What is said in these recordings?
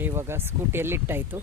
ಹಾಗೆ ಇವಾಗ ಸ್ಕೂಟಿಯಲ್ಲಿ ಇಟ್ಟಾಯಿತು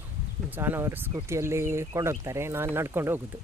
ಜಾನವರು ಸ್ಕೂಟಿಯಲ್ಲಿ ಕೊಂಡೋಗ್ತಾರೆ, ನಾನು ನಡ್ಕೊಂಡು ಹೋಗೋದು.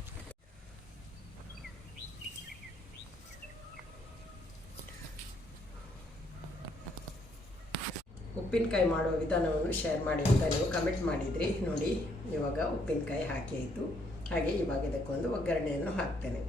ಉಪ್ಪಿನಕಾಯಿ ಮಾಡುವ ವಿಧಾನವನ್ನು ಶೇರ್ ಮಾಡಿ ಅಂತ ನೀವು ಕಮೆಂಟ್ ಮಾಡಿದ್ರಿ. ನೋಡಿ, ಇವಾಗ ಉಪ್ಪಿನಕಾಯಿ ಹಾಕಿ ಆಯಿತು. ಹಾಗೆ ಇವಾಗ ಇದಕ್ಕೊಂದು ಒಗ್ಗರಣೆಯನ್ನು ಹಾಕ್ತೇನೆ.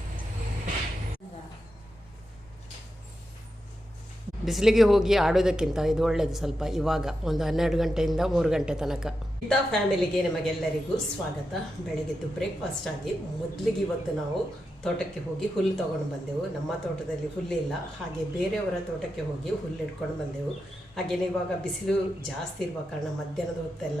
ಬಿಸಿಲಿಗೆ ಹೋಗಿ ಆಡೋದಕ್ಕಿಂತ ಇದು ಒಳ್ಳೆಯದು ಸ್ವಲ್ಪ ಇವಾಗ, ಒಂದು ಹನ್ನೆರಡು ಗಂಟೆಯಿಂದ ಮೂರು ಗಂಟೆ ತನಕ. ಗೀತಾ ಫ್ಯಾಮಿಲಿಗೆ ನಿಮಗೆಲ್ಲರಿಗೂ ಸ್ವಾಗತ. ಬೆಳಗ್ಗೆದ್ದು ಬ್ರೇಕ್ಫಾಸ್ಟ್ ಆಗಿ ಮೊದಲಿಗೆ ಇವತ್ತು ನಾವು ತೋಟಕ್ಕೆ ಹೋಗಿ ಹುಲ್ಲು ತಗೊಂಡು ಬಂದೆವು. ನಮ್ಮ ತೋಟದಲ್ಲಿ ಹುಲ್ಲಿಲ್ಲ ಹಾಗೆ ಬೇರೆಯವರ ತೋಟಕ್ಕೆ ಹೋಗಿ ಹುಲ್ಲು ಇಟ್ಕೊಂಡು ಬಂದೆವು. ಹಾಗೆಯೇ ಇವಾಗ ಬಿಸಿಲು ಜಾಸ್ತಿ ಇರುವ ಕಾರಣ ಮಧ್ಯಾಹ್ನದ ಹೊತ್ತೆಲ್ಲ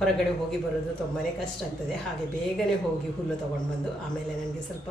ಹೊರಗಡೆ ಹೋಗಿ ಬರೋದು ತುಂಬಾ ಕಷ್ಟ ಆಗ್ತದೆ. ಹಾಗೆ ಬೇಗನೆ ಹೋಗಿ ಹುಲ್ಲು ತೊಗೊಂಡು ಬಂದು, ಆಮೇಲೆ ನನಗೆ ಸ್ವಲ್ಪ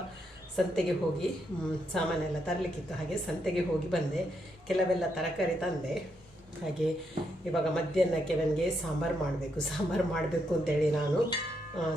ಸಂತೆಗೆ ಹೋಗಿ ಸಾಮಾನೆಲ್ಲ ತರಲಿಕ್ಕಿತ್ತು. ಹಾಗೆ ಸಂತೆಗೆ ಹೋಗಿ ಬಂದೆ. ಕೆಲವೆಲ್ಲ ತರಕಾರಿ ತಂದೆ. ಹಾಗೆ ಇವಾಗ ಮಧ್ಯಾಹ್ನಕ್ಕೆ ನನಗೆ ಸಾಂಬಾರು ಮಾಡಬೇಕು. ಸಾಂಬಾರು ಮಾಡಬೇಕು ಅಂತೇಳಿ ನಾನು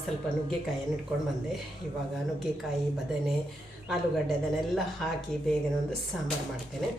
ಸ್ವಲ್ಪ ನುಗ್ಗೆಕಾಯಿಯನ್ನು ಇಟ್ಕೊಂಡು ಬಂದೆ. ಇವಾಗ ನುಗ್ಗೆಕಾಯಿ, ಬದನೆ, ಆಲೂಗಡ್ಡೆ ಅದನ್ನೆಲ್ಲ ಹಾಕಿ ಬೇಗನೆ ಒಂದು ಸಾಂಬಾರು ಮಾಡ್ತೇನೆ.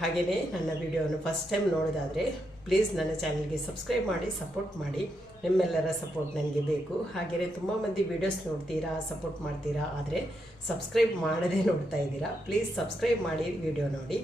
ಹಾಗೆಯೇ ನನ್ನ ವಿಡಿಯೋವನ್ನು ಫಸ್ಟ್ ಟೈಮ್ ನೋಡೋದಾದರೆ ಪ್ಲೀಸ್ ನನ್ನ ಚಾನಲ್ಗೆ ಸಬ್ಸ್ಕ್ರೈಬ್ ಮಾಡಿ ಸಪೋರ್ಟ್ ಮಾಡಿ. ನಿಮ್ಮೆಲ್ಲರ ಸಪೋರ್ಟ್ ನನಗೆ ಬೇಕು. ಹಾಗೆಯೇ ತುಂಬ ಮಂದಿ ವೀಡಿಯೋಸ್ ನೋಡ್ತೀರಾ ಸಪೋರ್ಟ್ ಮಾಡ್ತೀರಾ, ಆದರೆ ಸಬ್ಸ್ಕ್ರೈಬ್ ಮಾಡದೇ ನೋಡ್ತಾ ಇದ್ದೀರಾ ಪ್ಲೀಸ್ ಸಬ್ಸ್ಕ್ರೈಬ್ ಮಾಡಿ ವಿಡಿಯೋ ನೋಡಿ.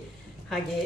ಹಾಗೆ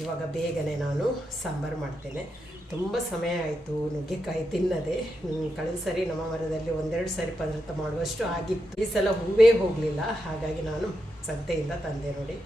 ಇವಾಗ ಬೇಗನೆ ನಾನು ಸಾಂಬಾರು ಮಾಡ್ತೇನೆ. ತುಂಬ ಸಮಯ ಆಯಿತು, ನುಗ್ಗೆಕಾಯಿ ತಿನ್ನದೆ. ಕಳೆದ ಸರಿ ನಮ್ಮ ಮರದಲ್ಲಿ ಒಂದೆರಡು ಸಾರಿ ಪದಾರ್ಥ ಮಾಡುವಷ್ಟು ಆಗಿತ್ತು. ಈ ಸಲ ಹೂವೇ ಹೋಗಲಿಲ್ಲ, ಹಾಗಾಗಿ ನಾನು ಸಂತೆಯಿಂದ ತಂದೆ ನೋಡಿ.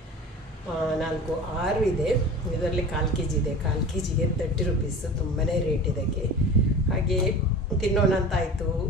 ನಾಲ್ಕು ಆರು ಇದೆ. ಇದರಲ್ಲಿ ಕಾಲು ಕೆ ಜಿ ಇದೆ. ಕಾಲು ಕೆ ಜಿಗೆ ತರ್ಟಿ ರುಪೀಸು ತುಂಬಾ ರೇಟ್ ಇದಕ್ಕೆ ಹಾಗೆ ತಿನ್ನೋಣ ಅಂತ ಆಯಿತು.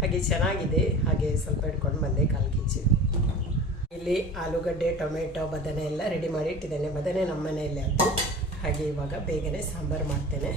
ಹಾಗೆ ಚೆನ್ನಾಗಿದೆ. ಹಾಗೆ ಸ್ವಲ್ಪ ಇಟ್ಕೊಂಡು ಬಂದೆ ಕಾಲು ಕೆ ಜಿ ಇಲ್ಲಿ ಆಲೂಗಡ್ಡೆ, ಟೊಮೆಟೊ, ಬದನೆ ಎಲ್ಲ ರೆಡಿ ಮಾಡಿ ಇಟ್ಟಿದ್ದೇನೆ. ಬದನೆ ನಮ್ಮ ಮನೆಯಲ್ಲೇ ಅದು. ಹಾಗೆ ಇವಾಗ ಬೇಗನೆ ಸಾಂಬಾರು ಮಾಡ್ತೇನೆ.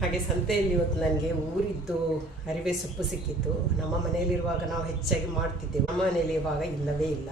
ಹಾಗೆ ಸಂತೆಯಲ್ಲಿ ಇವತ್ತು ನನಗೆ ಊರಿದ್ದು ಅರಿವೆ ಸೊಪ್ಪು ಸಿಕ್ಕಿತ್ತು. ನಮ್ಮ ಮನೆಯಲ್ಲಿರುವಾಗ ನಾವು ಹೆಚ್ಚಾಗಿ ಮಾಡ್ತಿದ್ದೆವು. ನಮ್ಮ ಮನೆಯಲ್ಲಿ ಇವಾಗ ಇಲ್ಲವೇ ಇಲ್ಲ.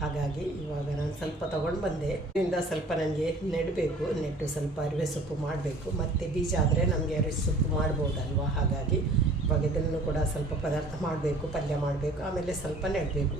ಹಾಗಾಗಿ ಇವಾಗ ನಾನು ಸ್ವಲ್ಪ ತೊಗೊಂಡು ಬಂದೆ. ಇದರಿಂದ ಸ್ವಲ್ಪ ನನಗೆ ನೆಡಬೇಕು ನೆಟ್ಟು ಸ್ವಲ್ಪ ಅರಿವೆ ಸೊಪ್ಪು ಮಾಡಬೇಕು. ಮತ್ತು ಬೀಜ ಆದರೆ ನಮಗೆ ಅರಿವೆ ಸೊಪ್ಪು ಮಾಡ್ಬೋದಲ್ವಾ? ಹಾಗಾಗಿ ಇವಾಗ ಇದನ್ನು ಕೂಡ ಸ್ವಲ್ಪ ಪದಾರ್ಥ ಮಾಡಬೇಕು, ಪಲ್ಯ ಮಾಡಬೇಕು, ಆಮೇಲೆ ಸ್ವಲ್ಪ ನೆಡಬೇಕು.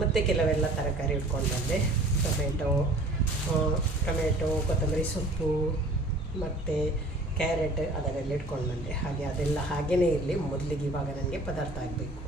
ಮತ್ತು ಕೆಲವೆಲ್ಲ ತರಕಾರಿ ಇಟ್ಕೊಂಡು ಬಂದೆ. ಟೊಮೆಟೊ ಟೊಮೆಟೊ, ಕೊತ್ತಂಬರಿ ಸೊಪ್ಪು, ಮತ್ತು ಕ್ಯಾರೆಟ್ ಅದನ್ನೆಲ್ಲ ಇಟ್ಕೊಂಡು ಬಂದೆ. ಹಾಗೆ ಅದೆಲ್ಲ ಹಾಗೇ ಇರಲಿ. ಮೊದಲಿಗೆ ಇವಾಗ ನನಗೆ ಪದಾರ್ಥ ಆಗಬೇಕು.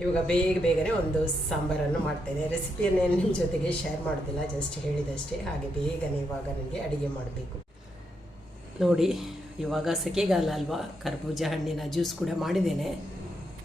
ಇವಾಗ ಬೇಗ ಬೇಗನೆ ಒಂದು ಸಾಂಬಾರನ್ನು ಮಾಡ್ತೇನೆ ರೆಸಿಪಿಯನ್ನೇ ನಿಮ್ಮ ಜೊತೆಗೆ ಶೇರ್ ಮಾಡೋದಿಲ್ಲ ಜಸ್ಟ್ ಹೇಳಿದಷ್ಟೇ. ಹಾಗೆ ಬೇಗನೆ ಇವಾಗ ನನಗೆ ಅಡುಗೆ ಮಾಡಬೇಕು. ನೋಡಿ, ಇವಾಗ ಸೆಕೆಗಾಲ ಅಲ್ವಾ? ಕರ್ಬೂಜ ಹಣ್ಣಿನ ಜ್ಯೂಸ್ ಕೂಡ ಮಾಡಿದ್ದೇನೆ.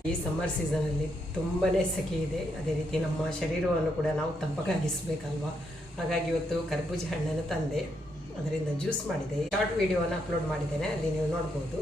ಈ ಸಮ್ಮರ್ ಸೀಸನಲ್ಲಿ ತುಂಬಾ ಸೆಕೆ ಇದೆ. ಅದೇ ರೀತಿ ನಮ್ಮ ಶರೀರವನ್ನು ಕೂಡ ನಾವು ತಂಪಗಾಗಿಸ್ಬೇಕಲ್ವಾ? ಹಾಗಾಗಿ ಇವತ್ತು ಕರ್ಬೂಜ ಹಣ್ಣನ್ನು ತಂದೆ. ಅದರಿಂದ ಜ್ಯೂಸ್ ಮಾಡಿದೆ. ಶಾರ್ಟ್ ವಿಡಿಯೋವನ್ನು ಅಪ್ಲೋಡ್ ಮಾಡಿದ್ದೇನೆ. ಅಲ್ಲಿ ನೀವು ನೋಡ್ಬೋದು.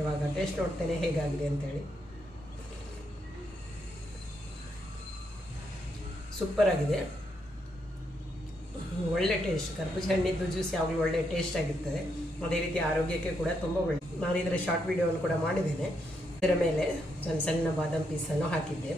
ಇವಾಗ ಟೇಸ್ಟ್ ನೋಡ್ತೇನೆ ಹೇಗಾಗಿದೆ ಅಂತೇಳಿ. ಸೂಪರ್ ಆಗಿದೆ. ಒಳ್ಳೆ ಟೇಸ್ಟ್. ಕರ್ಬೂಜ ಹಣ್ಣಿದ್ದು ಜ್ಯೂಸ್ ಯಾವಾಗಲೂ ಒಳ್ಳೆ ಟೇಸ್ಟ್ ಆಗಿರ್ತದೆ. ಅದೇ ರೀತಿ ಆರೋಗ್ಯಕ್ಕೆ ಕೂಡ ತುಂಬ ಒಳ್ಳೆ. ನಾನು ಇದರ ಶಾರ್ಟ್ ವಿಡಿಯೋವನ್ನು ಕೂಡ ಮಾಡಿದ್ದೇನೆ. ಇದರ ಮೇಲೆ ಸಣ್ಣ ಸಣ್ಣ ಬಾದಾಮ್ ಪೀಸನ್ನು ಹಾಕಿದ್ದೆ.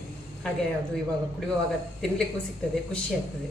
ಹಾಗೆ ಅದು ಇವಾಗ ಕುಡಿಯುವಾಗ ತಿನ್ನಲಿಕ್ಕೂ ಸಿಗ್ತದೆ, ಖುಷಿ ಆಗ್ತದೆ.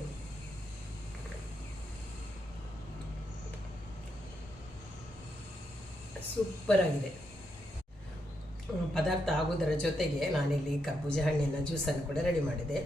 ಸೂಪರ್ ಆಗಿದೆ. ಪದಾರ್ಥ ಆಗೋದರ ಜೊತೆಗೆ ನಾನಿಲ್ಲಿ ಕರ್ಬೂಜ ಹಣ್ಣಿನ ಜ್ಯೂಸನ್ನು ಕೂಡ ರೆಡಿ ಮಾಡಿದೆ.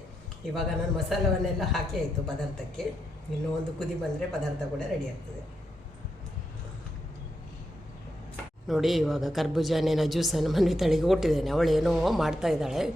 ಇವಾಗ ನಾನು ಮಸಾಲವನ್ನೆಲ್ಲ ಹಾಕಿ ಆಯಿತು ಪದಾರ್ಥಕ್ಕೆ. ಇನ್ನೂ ಒಂದು ಕುದಿ ಬಂದರೆ ಪದಾರ್ಥ ಕೂಡ ರೆಡಿ ಆಗ್ತದೆ. ನೋಡಿ, ಇವಾಗ ಕರ್ಬೂಜ ಹಣ್ಣಿನ ಜ್ಯೂಸನ್ನು ಮನೆ ತಳಿಗೆ ಕೊಟ್ಟಿದ್ದೇನೆ ಅವಳು ಏನೋ ಮಾಡ್ತಾ ಇದ್ದಾಳೆ.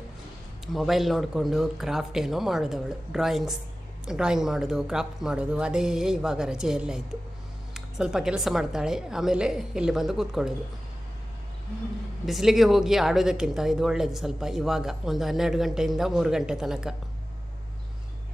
ಮೊಬೈಲ್ ನೋಡಿಕೊಂಡು ಕ್ರಾಫ್ಟ್ ಏನೋ ಮಾಡೋದು ಅವಳು. ಡ್ರಾಯಿಂಗ್ಸ್ ಡ್ರಾಯಿಂಗ್ ಮಾಡೋದು ಕ್ರಾಫ್ಟ್ ಮಾಡೋದು, ಅದೇ ಇವಾಗ ರಜೆಯಲ್ಲೇ ಆಯಿತು. ಸ್ವಲ್ಪ ಕೆಲಸ ಮಾಡ್ತಾಳೆ. ಆಮೇಲೆ ಇಲ್ಲಿ ಬಂದು ಕೂತ್ಕೊಳ್ಳೋದು. ಬಿಸಿಲಿಗೆ ಹೋಗಿ ಆಡೋದಕ್ಕಿಂತ ಇದು ಒಳ್ಳೆಯದು ಸ್ವಲ್ಪ ಇವಾಗ. ಒಂದು ಹನ್ನೆರಡು ಗಂಟೆಯಿಂದ ಮೂರು ಗಂಟೆ ತನಕ.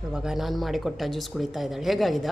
ಇವಾಗ ನಾನು ಮಾಡಿಕೊಟ್ಟ ಜ್ಯೂಸ್ ಕುಡಿತಾ ಇದ್ದಾಳೆ. ಹೇಗಾಗಿದ?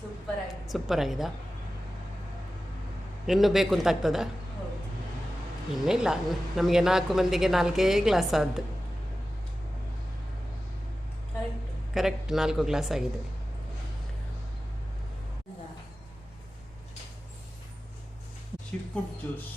ಸೂಪರ್ ಆಗಿದೆ ಸೂಪರ್ ಆಗಿದ ಇನ್ನೂ ಬೇಕು ಅಂತ ಆಗ್ತದ? ಇನ್ನೂ ಇಲ್ಲ. ನಮಗೆ ನಾಲ್ಕು ಮಂದಿಗೆ ನಾಲ್ಕೇ ಗ್ಲಾಸ್ ಆದ್ದು ಕರೆಕ್ಟ್. ಕರೆಕ್ಟ್. ನಾಲ್ಕು ಗ್ಲಾಸ್ ಆಗಿದೆ. ಜ್ಯೂಸ್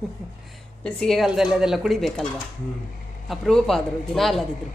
ಬೇಸಿಗೆಗಾಲದಲ್ಲಿ ಅದೆಲ್ಲ ಕುಡಿಬೇಕಲ್ವಾ? ಅಪರೂಪ ಆದರು ದಿನ ಅಲ್ಲದಿದ್ರು.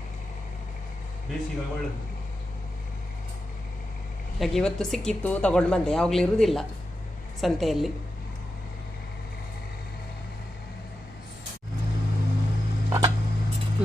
ಹಾಗೆ ಇವತ್ತು ಸಿಕ್ಕಿತ್ತು ತಗೊಂಡು ಬಂದೆ. ಯಾವಾಗಲೂ ಇರುವುದಿಲ್ಲ ಸಂತೆಯಲ್ಲಿ.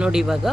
ನೋಡಿ ಇವಾಗ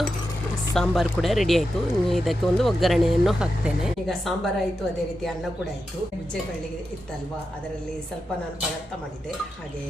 ಸಾಂಬಾರು ಕೂಡ ರೆಡಿ ಆಯಿತು. ಇದಕ್ಕೆ ಒಂದು ಒಗ್ಗರಣೆಯನ್ನು ಹಾಕ್ತೇನೆ. ಈಗ ಸಾಂಬಾರು ಆಯಿತು ಅದೇ ರೀತಿ ಅನ್ನ ಕೂಡ ಆಯಿತು. ಮುಜ್ಜೆ ಕಳ್ಳಿಗೆ ಇತ್ತಲ್ವಾ? ಅದರಲ್ಲಿ ಸ್ವಲ್ಪ ನಾನು ಪದಾರ್ಥ ಮಾಡಿದೆ ಹಾಗೆ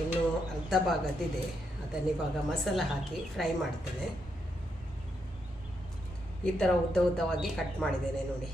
ಇನ್ನು ಅರ್ಧ ಭಾಗದಿದೆ ಅದನ್ನು ಇವಾಗ ಮಸಾಲ ಹಾಕಿ ಫ್ರೈ ಮಾಡ್ತೇನೆ. ಈ ಥರ ಉದ್ದ ಉದ್ದವಾಗಿ ಕಟ್ ಮಾಡಿದ್ದೇನೆ ನೋಡಿ.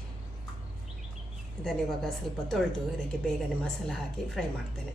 ಇದನ್ನು ಇವಾಗ ಸ್ವಲ್ಪ ತೊಳೆದು ಇದಕ್ಕೆ ಬೇಗನೆ ಮಸಾಲ ಹಾಕಿ ಫ್ರೈ ಮಾಡ್ತೇನೆ.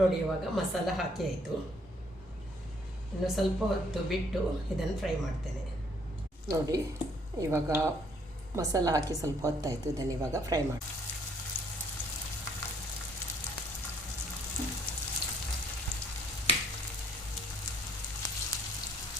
ನೋಡಿ ಇವಾಗ ಮಸಾಲ ಹಾಕಿ ಆಯಿತು. ಇನ್ನು ಸ್ವಲ್ಪ ಹೊತ್ತು ಬಿಟ್ಟು ಇದನ್ನು ಫ್ರೈ ಮಾಡ್ತೇನೆ. ನೋಡಿ, ಇವಾಗ ಮಸಾಲ ಹಾಕಿ ಸ್ವಲ್ಪ ಹೊತ್ತಾಯಿತು. ಇದನ್ನು ಇವಾಗ ಫ್ರೈ ಮಾಡಿ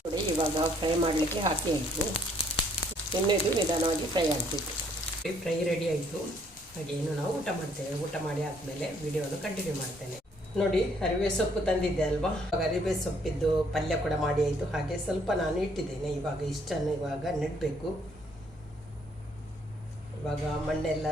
ನೋಡಿ ಇವಾಗ ಫ್ರೈ ಮಾಡಲಿಕ್ಕೆ ಹಾಕಿ ಆಯಿತು. ಇನ್ನು ಇದು ನಿಧಾನವಾಗಿ ಫ್ರೈ ಆಗ್ತಿತ್ತು ಫ್ರೈ ರೆಡಿ ಆಯಿತು. ಹಾಗೆ ಇನ್ನು ನಾವು ಊಟ ಮಾಡ್ತೇವೆ. ಊಟ ಮಾಡಿ ಆದಮೇಲೆ ವಿಡಿಯೋವನ್ನು ಕಂಟಿನ್ಯೂ ಮಾಡ್ತೇನೆ. ನೋಡಿ ಅರಿವೆ ಸೊಪ್ಪು ತಂದಿದ್ದೆ ಅಲ್ವಾ? ಇವಾಗ ಅರಿವೆ ಸೊಪ್ಪಿದ್ದು ಪಲ್ಯ ಕೂಡ ಮಾಡಿ ಆಯಿತು. ಹಾಗೆ ಸ್ವಲ್ಪ ನಾನು ಇಟ್ಟಿದ್ದೇನೆ. ಇವಾಗ ಇಷ್ಟನ್ನು ಇವಾಗ ನೆಡಬೇಕು. ಇವಾಗ ಮಣ್ಣೆಲ್ಲ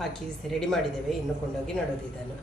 ಹಾಕಿ ರೆಡಿ ಮಾಡಿದ್ದೇವೆ. ಇನ್ನು ಕೊಂಡೋಗಿ ನಡೋದು ಇದನ್ನು.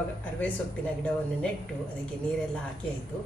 ಇವಾಗ ಅರವೆ ಸೊಪ್ಪಿನ ಗಿಡವನ್ನು ನೆಟ್ಟು ಅದಕ್ಕೆ ನೀರೆಲ್ಲ ಹಾಕಿ ಆಯಿತು.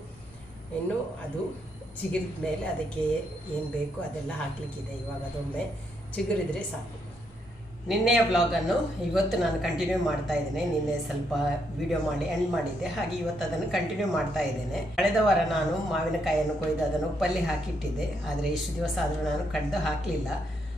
ಇನ್ನು ಅದು ಚಿಗುರಿದ ಮೇಲೆ ಅದಕ್ಕೆ ಏನು ಬೇಕು ಅದೆಲ್ಲ ಹಾಕಲಿಕ್ಕಿದೆ ಇವಾಗ ಅದೊಮ್ಮೆ. ಚಿಗುರಿದ್ರೆ ಸಾಕು. ನಿನ್ನೆಯ ಬ್ಲಾಗನ್ನು ಇವತ್ತು ನಾನು ಕಂಟಿನ್ಯೂ ಮಾಡ್ತಾ ಇದ್ದೇನೆ. ನಿನ್ನೆ ಸ್ವಲ್ಪ ವಿಡಿಯೋ ಮಾಡಿ ಎಂಡ್ ಮಾಡಿದ್ದೆ. ಹಾಗೆ ಇವತ್ತು ಅದನ್ನು ಕಂಟಿನ್ಯೂ ಮಾಡ್ತಾ ಇದ್ದೇನೆ. ಕಳೆದ ವಾರ ನಾನು ಮಾವಿನಕಾಯಿಯನ್ನು ಕೊಯ್ದು ಅದನ್ನು ಉಪ್ಪಲ್ಲಿ ಹಾಕಿಟ್ಟಿದ್ದೆ. ಆದರೆ ಇಷ್ಟು ದಿವಸ ಆದರೂ ನಾನು ಕಡ್ದು ಹಾಕಲಿಲ್ಲ.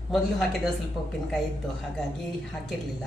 ಮೊದಲು ಹಾಕಿದ ಸ್ವಲ್ಪ ಉಪ್ಪಿನಕಾಯಿ ಇತ್ತು. ಹಾಗಾಗಿ ಹಾಕಿರಲಿಲ್ಲ.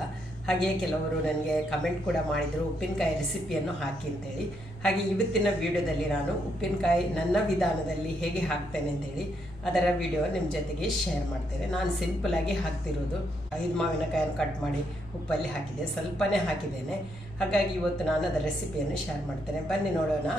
ಹಾಗೆಯೇ ಕೆಲವರು ನನಗೆ ಕಮೆಂಟ್ ಕೂಡ ಮಾಡಿದರು, ಉಪ್ಪಿನಕಾಯಿ ರೆಸಿಪಿಯನ್ನು ಹಾಕಿ ಅಂತೇಳಿ. ಹಾಗೆ ಇವತ್ತಿನ ವಿಡಿಯೋದಲ್ಲಿ ನಾನು ಉಪ್ಪಿನಕಾಯಿ ನನ್ನ ವಿಧಾನದಲ್ಲಿ ಹೇಗೆ ಹಾಕ್ತೇನೆ ಅಂತೇಳಿ, ಅದರ ವಿಡಿಯೋ ನಿಮ್ಮ ಜೊತೆಗೆ ಶೇರ್ ಮಾಡ್ತೇನೆ. ನಾನು ಸಿಂಪಲಾಗಿ ಹಾಕ್ತಿರೋದು. ಐದು ಮಾವಿನಕಾಯನ್ನು ಕಟ್ ಮಾಡಿ ಉಪ್ಪಲ್ಲಿ ಹಾಕಿದೆ, ಸ್ವಲ್ಪನೇ ಹಾಕಿದ್ದೇನೆ. ಹಾಗಾಗಿ ಇವತ್ತು ನಾನು ಅದರ ರೆಸಿಪಿಯನ್ನು ಶೇರ್ ಮಾಡ್ತೇನೆ. ಬನ್ನಿ ನೋಡೋಣ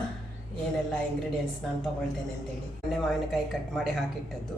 ಏನೆಲ್ಲ ಇಂಗ್ರೀಡಿಯೆಂಟ್ಸ್ ನಾನು ತೊಗೊಳ್ತೇನೆ ಅಂತೇಳಿ. ಮೊನ್ನೆ ಮಾವಿನಕಾಯಿ ಕಟ್ ಮಾಡಿ ಹಾಕಿಟ್ಟದ್ದು.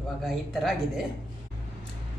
ಇವಾಗ ಈ ಥರ ಆಗಿದೆ.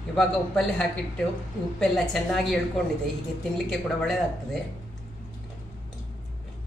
ಇವಾಗ ಉಪ್ಪಲ್ಲಿ ಹಾಕಿಟ್ಟು ಉಪ್ಪೆಲ್ಲ ಚೆನ್ನಾಗಿ ಎಳ್ಕೊಂಡಿದೆ. ಹೀಗೆ ತಿನ್ನಲಿಕ್ಕೆ ಕೂಡ ಒಳ್ಳೆಯದಾಗ್ತದೆ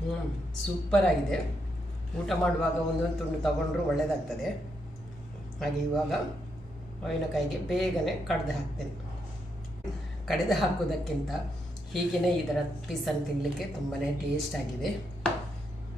ಹ್ಞೂ ಸೂಪರ್ ಆಗಿದೆ. ಊಟ ಮಾಡುವಾಗ ಒಂದೊಂದು ತುಂಡು ತಗೊಂಡ್ರು ಒಳ್ಳೆಯದಾಗ್ತದೆ ಹಾಗೆ ಇವಾಗ ಮಾವಿನಕಾಯಿಗೆ ಬೇಗನೆ ಕಡ್ದು ಹಾಕ್ತೇನೆ. ಕಡಿದು ಹಾಕೋದಕ್ಕಿಂತ ಹೀಗೇ ಇದರ ಪೀಸನ್ನು ತಿನ್ನಲಿಕ್ಕೆ ತುಂಬಾ ಟೇಸ್ಟ್ ಆಗಿದೆ.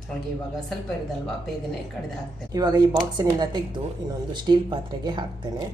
ಹಾಗೆ ಇವಾಗ ಸ್ವಲ್ಪ ಇರೋದಲ್ವ ಬೇಗನೆ ಕಡಿದು ಹಾಕ್ತೇನೆ. ಇವಾಗ ಈ ಬಾಕ್ಸಿನಿಂದ ತೆಗೆದು ಇನ್ನೊಂದು ಸ್ಟೀಲ್ ಪಾತ್ರೆಗೆ ಹಾಕ್ತೇನೆ.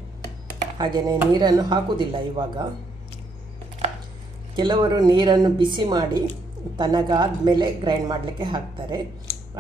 ಹಾಗೆಯೇ ನೀರನ್ನು ಹಾಕುವುದಿಲ್ಲ ಇವಾಗ. ಕೆಲವರು ನೀರನ್ನು ಬಿಸಿ ಮಾಡಿ ತನಗಾದ ಮೇಲೆ ಗ್ರೈಂಡ್ ಮಾಡಲಿಕ್ಕೆ ಹಾಕ್ತಾರೆ.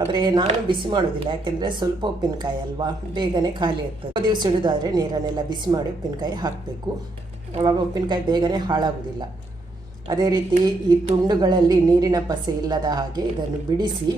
ಆದರೆ ನಾನು ಬಿಸಿ ಮಾಡೋದಿಲ್ಲ ಯಾಕೆಂದರೆ ಸ್ವಲ್ಪ ಉಪ್ಪಿನಕಾಯಿ ಅಲ್ವಾ? ಬೇಗನೆ ಖಾಲಿ ಇರ್ತದೆ ದಿವಸ ಹಿಡಿದಾದರೆ ನೀರನ್ನೆಲ್ಲ ಬಿಸಿ ಮಾಡಿ ಉಪ್ಪಿನಕಾಯಿ ಹಾಕಬೇಕು. ಅವಾಗ ಉಪ್ಪಿನಕಾಯಿ ಬೇಗನೆ ಹಾಳಾಗೋದಿಲ್ಲ ಅದೇ ರೀತಿ ಈ ತುಂಡುಗಳಲ್ಲಿ ನೀರಿನ ಪಸೆ ಇಲ್ಲದ ಹಾಗೆ ಇದನ್ನು ಬಿಡಿಸಿ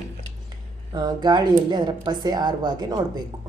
ಗಾಳಿಯಲ್ಲಿ ಅದರ ಪಸೆ ಆರುವ ಹಾಗೆ ನೋಡಬೇಕು.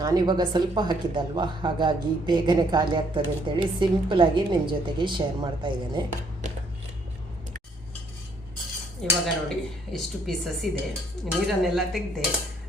ನಾನಿವಾಗ ಸ್ವಲ್ಪ ಹಾಕಿದ್ದಲ್ವಾ? ಹಾಗಾಗಿ ಬೇಗನೆ ಖಾಲಿ ಆಗ್ತದೆ ಅಂತೇಳಿ ಸಿಂಪಲಾಗಿ ನಿಮ್ಮ ಜೊತೆಗೆ ಶೇರ್ ಮಾಡ್ತಾ ಇದ್ದೇನೆ. ಇವಾಗ ನೋಡಿ, ಎಷ್ಟು ಪೀಸಸ್ ಇದೆ. ನೀರನ್ನೆಲ್ಲ ತೆಗೆದೆ,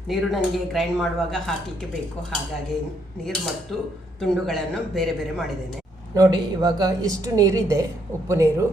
ನೀರು ನನಗೆ ಗ್ರೈಂಡ್ ಮಾಡುವಾಗ ಹಾಕಲಿಕ್ಕೆ ಬೇಕು. ಹಾಗಾಗಿ ನೀರು ಮತ್ತು ತುಂಡುಗಳನ್ನು ಬೇರೆ ಬೇರೆ ಮಾಡಿದ್ದೇನೆ. ನೋಡಿ, ಇವಾಗ ಇಷ್ಟು ನೀರಿದೆ, ಉಪ್ಪು ನೀರು.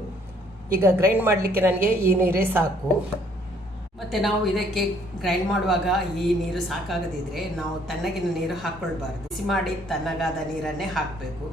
ಈಗ ಗ್ರೈಂಡ್ ಮಾಡಲಿಕ್ಕೆ ನನಗೆ ಈ ನೀರೇ ಸಾಕು. ಮತ್ತು ನಾವು ಇದಕ್ಕೆ ಗ್ರೈಂಡ್ ಮಾಡುವಾಗ ಈ ನೀರು ಸಾಕಾಗದಿದ್ದರೆ ನಾವು ತಣ್ಣಗಿನ ನೀರು ಹಾಕ್ಕೊಳ್ಬಾರ್ದು. ಬಿಸಿ ಮಾಡಿ ತಣ್ಣಗಾದ ನೀರನ್ನೇ ಹಾಕಬೇಕು.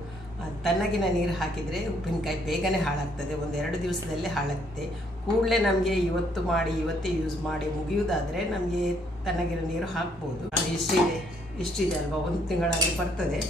ತಣ್ಣಗಿನ ನೀರು ಹಾಕಿದರೆ ಉಪ್ಪಿನಕಾಯಿ ಬೇಗನೆ ಹಾಳಾಗ್ತದೆ. ಒಂದೆರಡು ದಿವಸದಲ್ಲೇ ಹಾಳಾಗ್ತದೆ ಕೂಡಲೇ ನಮಗೆ ಇವತ್ತು ಮಾಡಿ, ಇವತ್ತೇ ಯೂಸ್ ಮಾಡಿ ಮುಗಿಯುವುದಾದರೆ ನಮಗೆ ತಣ್ಣಗಿನ ನೀರು ಹಾಕ್ಬೋದು. ಅದು ಇಷ್ಟಿದೆ ಇಷ್ಟಿದೆ ಅಲ್ವಾ? ಒಂದು ತಿಂಗಳಲ್ಲಿ ಬರ್ತದೆ.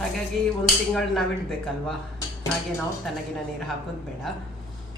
ಹಾಗಾಗಿ ಒಂದು ತಿಂಗಳು ನಾವು ಇಡಬೇಕಲ್ವಾ? ಹಾಗೆ ನಾವು ತಣ್ಣಗಿನ ನೀರು ಹಾಕೋದು ಬೇಡ.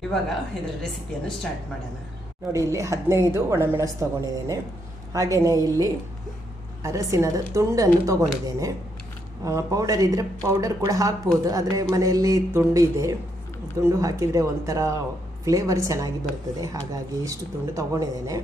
ಇವಾಗ ಇದರ ರೆಸಿಪಿಯನ್ನು ಸ್ಟಾರ್ಟ್ ಮಾಡೋಣ. ನೋಡಿ, ಇಲ್ಲಿ ಹದಿನೈದು ಒಣಮೆಣಸು ತೊಗೊಂಡಿದ್ದೇನೆ. ಹಾಗೆಯೇ ಇಲ್ಲಿ ಅರಸಿನದ ತುಂಡನ್ನು ತೊಗೊಂಡಿದ್ದೇನೆ. ಪೌಡರ್ ಇದ್ದರೆ ಪೌಡರ್ ಕೂಡ ಹಾಕ್ಬೋದು, ಆದರೆ ಮನೆಯಲ್ಲಿ ತುಂಡು ಇದೆ. ತುಂಡು ಹಾಕಿದರೆ ಒಂಥರ ಫ್ಲೇವರ್ ಚೆನ್ನಾಗಿ ಬರ್ತದೆ, ಹಾಗಾಗಿ ಇಷ್ಟು ತುಂಡು ತೊಗೊಂಡಿದ್ದೇನೆ.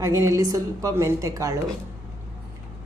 ಹಾಗೆಯೇ ಇಲ್ಲಿ ಸ್ವಲ್ಪ ಮೆಂತೆ ಕಾಳು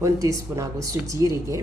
ಒಂದು ಟೀ ಸ್ಪೂನ್ ಆಗುವಷ್ಟು ಜೀರಿಗೆ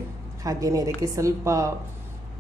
ಹಾಗೆಯೇ ಇದಕ್ಕೆ ಸ್ವಲ್ಪ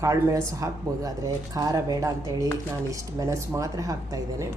ಕಾಳು ಮೆಣಸು ಹಾಕ್ಬೋದು, ಆದರೆ ಖಾರ ಬೇಡ ಅಂತೇಳಿ ನಾನು ಇಷ್ಟು ಮೆಣಸು ಮಾತ್ರ ಹಾಕ್ತಾ ಇದ್ದೇನೆ.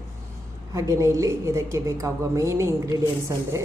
ಹಾಗೆಯೇ ಇಲ್ಲಿ ಇದಕ್ಕೆ ಬೇಕಾಗುವ ಮೇಯ್ನ್ ಇಂಗ್ರೀಡಿಯೆಂಟ್ಸ್ ಅಂದರೆ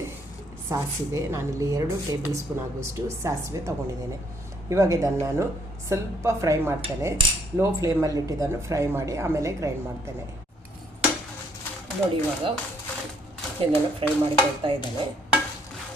ಸಾಸಿವೆ. ನಾನಿಲ್ಲಿ ಎರಡು ಟೇಬಲ್ ಸ್ಪೂನ್ ಆಗುವಷ್ಟು ಸಾಸಿವೆ ತೊಗೊಂಡಿದ್ದೇನೆ. ಇವಾಗ ಇದನ್ನು ನಾನು ಸ್ವಲ್ಪ ಫ್ರೈ ಮಾಡ್ತೇನೆ. ಲೋ ಫ್ಲೇಮಲ್ಲಿ ಇಟ್ಟಿದ್ದನ್ನು ಫ್ರೈ ಮಾಡಿ ಆಮೇಲೆ ಗ್ರೈಂಡ್ ಮಾಡ್ತೇನೆ. ನೋಡಿ ಇವಾಗ ಇದನ್ನು ಫ್ರೈ ಮಾಡಿಕೊಳ್ತಾ ಇದ್ದೇನೆ.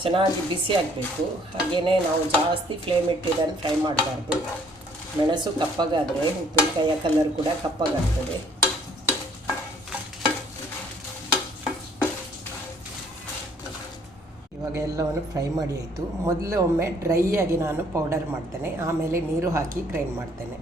ಚೆನ್ನಾಗಿ ಬಿಸಿ ಆಗಬೇಕು. ಹಾಗೆಯೇ ನಾವು ಜಾಸ್ತಿ ಫ್ಲೇಮ್ ಇಟ್ಟಿದ್ದನ್ನು ಫ್ರೈ ಮಾಡಬಾರ್ದು. ಮೆಣಸು ಕಪ್ಪಗಾದರೆ ಉಪ್ಪಿನಕಾಯಿಯ ಕಲರ್ ಕೂಡ ಕಪ್ಪಗಾಗ್ತದೆ. ಇವಾಗ ಎಲ್ಲವನ್ನು ಫ್ರೈ ಮಾಡಿ ಆಯಿತು. ಮೊದಲು ಒಮ್ಮೆ ಡ್ರೈ ಆಗಿ ನಾನು ಪೌಡರ್ ಮಾಡ್ತೇನೆ. ಆಮೇಲೆ ನೀರು ಹಾಕಿ ಗ್ರೈಂಡ್ ಮಾಡ್ತೇನೆ.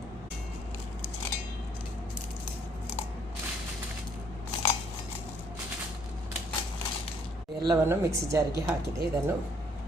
ಎಲ್ಲವನ್ನು ಮಿಕ್ಸಿ ಜಾರಿಗೆ ಹಾಕಿದೆ. ಇದನ್ನು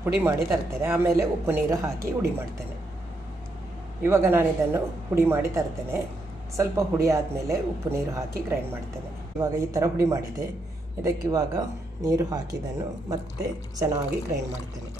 ಪುಡಿ ಮಾಡಿ ತರ್ತೇನೆ. ಆಮೇಲೆ ಉಪ್ಪು ನೀರು ಹಾಕಿ ಹುಡಿ ಮಾಡ್ತೇನೆ. ಇವಾಗ ನಾನು ಇದನ್ನು ಹುಡಿ ಮಾಡಿ ತರ್ತೇನೆ. ಸ್ವಲ್ಪ ಹುಡಿ ಆದಮೇಲೆ ಉಪ್ಪು ನೀರು ಹಾಕಿ ಗ್ರೈಂಡ್ ಮಾಡ್ತೇನೆ. ಇವಾಗ ಈ ಥರ ಹುಡಿ ಮಾಡಿದೆ. ಇದಕ್ಕೆ ಇವಾಗ ನೀರು ಹಾಕಿದನ್ನು ಮತ್ತೆ ಚೆನ್ನಾಗಿ ಗ್ರೈಂಡ್ ಮಾಡ್ತೇನೆ.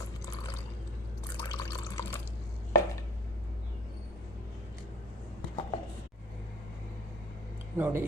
ನೋಡಿ,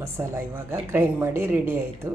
ಮಸಾಲ ಇವಾಗ ಗ್ರೈಂಡ್ ಮಾಡಿ ರೆಡಿ ಆಯಿತು.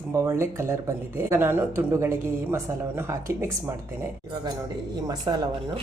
ತುಂಬ ಒಳ್ಳೆ ಕಲರ್ ಬಂದಿದೆ. ಈಗ ನಾನು ತುಂಡುಗಳಿಗೆ ಈ ಮಸಾಲವನ್ನು ಹಾಕಿ ಮಿಕ್ಸ್ ಮಾಡ್ತೇನೆ. ಇವಾಗ ನೋಡಿ, ಈ ಮಸಾಲವನ್ನು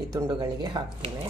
ಈ ತುಂಡುಗಳಿಗೆ ಹಾಕ್ತೇನೆ.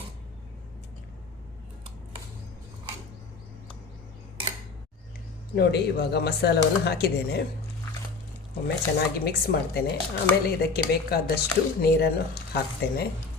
ನೋಡಿ ಇವಾಗ ಮಸಾಲವನ್ನು ಹಾಕಿದ್ದೇನೆ. ಒಮ್ಮೆ ಚೆನ್ನಾಗಿ ಮಿಕ್ಸ್ ಮಾಡ್ತೇನೆ. ಆಮೇಲೆ ಇದಕ್ಕೆ ಬೇಕಾದಷ್ಟು ನೀರನ್ನು ಹಾಕ್ತೇನೆ.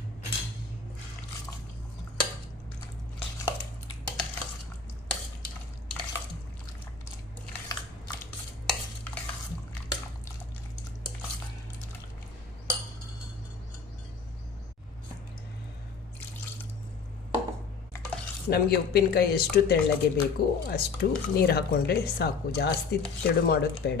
ನಮಗೆ ಉಪ್ಪಿನಕಾಯಿ ಎಷ್ಟು ತೆಳ್ಳಗೆ ಬೇಕು, ಅಷ್ಟು ನೀರು ಹಾಕ್ಕೊಂಡ್ರೆ ಸಾಕು. ಜಾಸ್ತಿ ತೆಳು ಮಾಡೋದು ಬೇಡ.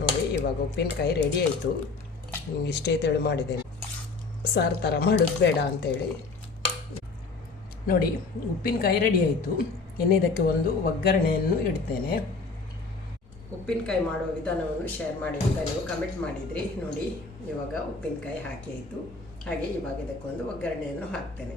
ನೋಡಿ, ಇವಾಗ ಉಪ್ಪಿನಕಾಯಿ ರೆಡಿ ಆಯಿತು. ಇಷ್ಟೇ ತೆಳು ಮಾಡಿದ್ದೇನೆ. ಸಾರು ಥರ ಮಾಡೋದು ಬೇಡ ಅಂತೇಳಿ. ನೋಡಿ, ಉಪ್ಪಿನಕಾಯಿ ರೆಡಿ ಆಯಿತು. ಇನ್ನು ಇದಕ್ಕೆ ಒಂದು ಒಗ್ಗರಣೆಯನ್ನು ಇಡ್ತೇನೆ. ಉಪ್ಪಿನಕಾಯಿ ಮಾಡುವ ವಿಧಾನವನ್ನು ಶೇರ್ ಮಾಡಿ ಅಂತ ನೀವು ಕಮೆಂಟ್ ಮಾಡಿದ್ರಿ. ನೋಡಿ, ಇವಾಗ ಉಪ್ಪಿನಕಾಯಿ ಹಾಕಿ ಆಯಿತು. ಹಾಗೆ ಇವಾಗ ಇದಕ್ಕೊಂದು ಒಗ್ಗರಣೆಯನ್ನು ಹಾಕ್ತೇನೆ.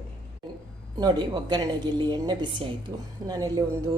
ನೋಡಿ, ಒಗ್ಗರಣೆಗೆ ಇಲ್ಲಿ ಎಣ್ಣೆ ಬಿಸಿ ಆಯಿತು. ನಾನಿಲ್ಲಿ ಒಂದು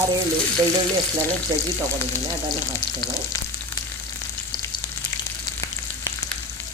ಆರೇಳು ಬೆಳ್ಳುಳ್ಳಿ ಹೆಸರನ್ನು ಜಜ್ಜಿ ತೊಗೊಂಡಿದ್ದೇನೆ, ಅದನ್ನು ಹಾಕ್ತೇನೆ.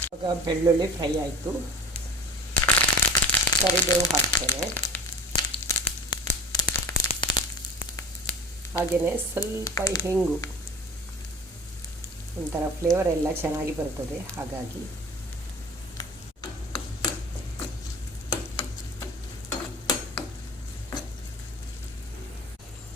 ಇವಾಗ ಬೆಳ್ಳುಳ್ಳಿ ಫ್ರೈ ಆಯಿತು. ಕರಿಬೇವು ಹಾಕ್ತೇನೆ. ಹಾಗೆಯೇ ಸ್ವಲ್ಪ ಹಿಂಗು, ಒಂಥರ ಫ್ಲೇವರ್ ಎಲ್ಲ ಚೆನ್ನಾಗಿ ಬರ್ತದೆ, ಹಾಗಾಗಿ.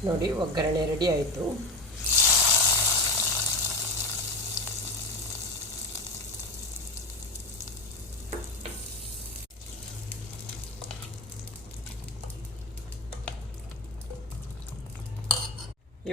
ನೋಡಿ ಒಗ್ಗರಣೆ ರೆಡಿ ಆಯಿತು.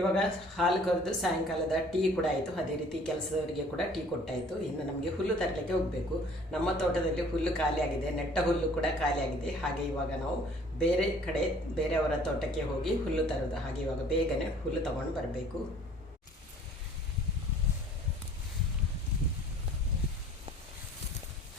ಇವಾಗ ಹಾಲು ಕರೆದು ಸಾಯಂಕಾಲದ ಟೀ ಕೂಡ ಆಯಿತು. ಅದೇ ರೀತಿ ಕೆಲಸದವರಿಗೆ ಕೂಡ ಟೀ ಕೊಟ್ಟಾಯಿತು. ಇನ್ನು ನಮಗೆ ಹುಲ್ಲು ತರಲಿಕ್ಕೆ ಹೋಗಬೇಕು. ನಮ್ಮ ತೋಟದಲ್ಲಿ ಹುಲ್ಲು ಖಾಲಿಯಾಗಿದೆ ನೆಟ್ಟ ಹುಲ್ಲು ಕೂಡ ಖಾಲಿಯಾಗಿದೆ ಹಾಗೆ ಇವಾಗ ನಾವು ಬೇರೆ ಕಡೆ ಬೇರೆಯವರ ತೋಟಕ್ಕೆ ಹೋಗಿ ಹುಲ್ಲು ತರೋದು. ಹಾಗೆ ಇವಾಗ ಬೇಗನೆ ಹುಲ್ಲು ತಗೊಂಡು ಬರಬೇಕು.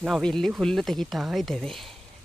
ನಾವು ಇಲ್ಲಿ ಹುಲ್ಲು ತೆಗಿತಾ ಇದ್ದೇವೆ.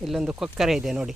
ಇಲ್ಲೊಂದು ಕೊಕ್ಕರೆ ಇದೆ ನೋಡಿ.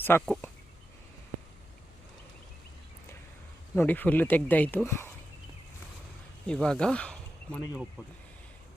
ಸಾಕು. ನೋಡಿ ಫುಲ್ಲು ತೆಗ್ದಾಯಿತು. ಇವಾಗ ಮನೆಗೆ ಹೋಗ್ಬೋದು.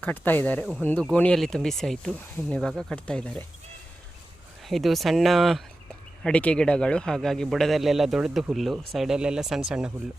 ಕಟ್ತಾ ಇದ್ದಾರೆ. ಒಂದು ಗೋಣಿಯಲ್ಲಿ ತುಂಬಿಸಿ ಆಯಿತು. ಇನ್ನು ಇವಾಗ ಕಟ್ತಾ ಇದ್ದಾರೆ. ಇದು ಸಣ್ಣ ಅಡಿಕೆ ಗಿಡಗಳು. ಹಾಗಾಗಿ ಬುಡದಲ್ಲೆಲ್ಲ ದೊಡ್ಡದು ಹುಲ್ಲು ಸೈಡಲ್ಲೆಲ್ಲ ಸಣ್ಣ ಸಣ್ಣ ಹುಲ್ಲು.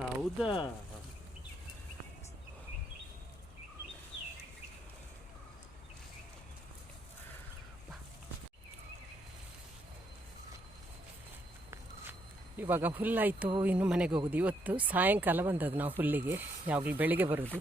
ಹೌದಾ? ಇವಾಗ ಹುಲ್ಲಾಯಿತು ಇನ್ನು ಮನೆಗೆ ಹೋಗೋದು. ಇವತ್ತು ಸಾಯಂಕಾಲ ಬಂದದ್ದು ನಾವು ಹುಲ್ಲಿಗೆ ಯಾವಾಗಲೂ ಬೆಳಿಗ್ಗೆ ಬರೋದು.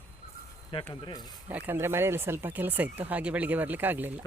ಯಾಕಂದರೆ? ಯಾಕಂದರೆ ಮನೆಯಲ್ಲಿ ಸ್ವಲ್ಪ ಕೆಲಸ ಇತ್ತು ಹಾಗೆ ಬೆಳಿಗ್ಗೆ ಬರಲಿಕ್ಕೆ ಆಗಲಿಲ್ಲ.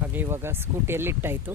ಹಾಗೆ ಇವಾಗ ಸ್ಕೂಟಿಯಲ್ಲಿ ಇಟ್ಟಾಯಿತು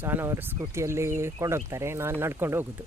ಜಾನವರು ಸ್ಕೂಟಿಯಲ್ಲಿ ಕೊಂಡೋಗ್ತಾರೆ ನಾನು ನಡ್ಕೊಂಡು ಹೋಗೋದು.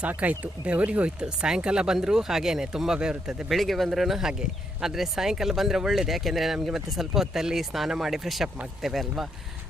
ಸಾಕಾಯಿತು. ಬೆವರಿ ಹೋಯಿತು. ಸಾಯಂಕಾಲ ಬಂದರೂ ಹಾಗೇನೆ, ತುಂಬ ಬೆವರುತ್ತದೆ. ಬೆಳಿಗ್ಗೆ ಬಂದ್ರೂ ಹಾಗೆ. ಆದರೆ ಸಾಯಂಕಾಲ ಬಂದರೆ ಒಳ್ಳೆಯದು ಯಾಕೆಂದರೆ ನಮಗೆ ಮತ್ತೆ ಸ್ವಲ್ಪ ಹೊತ್ತಲ್ಲಿ ಸ್ನಾನ ಮಾಡಿ ಫ್ರೆಶ್ ಅಪ್ ಮಾಡ್ತೇವೆ ಅಲ್ವಾ?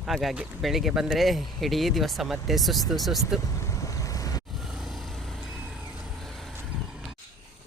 ಹಾಗಾಗಿ ಬೆಳಿಗ್ಗೆ ಬಂದರೆ ಇಡೀ ದಿವಸ ಮತ್ತೆ ಸುಸ್ತು ಸುಸ್ತು.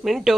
ಮಿಂಟು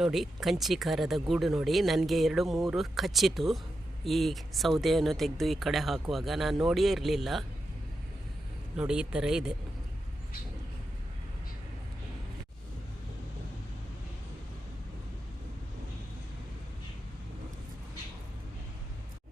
ನೋಡಿ ಕಂಚಿ ಖಾರದ ಗೂಡು ನೋಡಿ. ನನಗೆ ಎರಡು ಮೂರು ಕಚ್ಚಿತು. ಈ ಸೌದೆಯನ್ನು ತೆಗೆದು ಈ ಕಡೆ ಹಾಕುವಾಗ ನಾನು ನೋಡಿಯೇ ಇರಲಿಲ್ಲ. ನೋಡಿ, ಈ ಥರ ಇದೆ.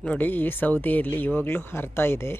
ನೋಡಿ, ಈ ಸೌದೆಯಲ್ಲಿ ಇವಾಗಲೂ ಹರ್ತಾ ಇದೆ.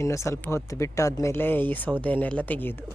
ಇನ್ನು ಸ್ವಲ್ಪ ಹೊತ್ತು ಬಿಟ್ಟಾದಮೇಲೆ ಈ ಸೌದೆಯನ್ನೆಲ್ಲ ತೆಗೆಯೋದು.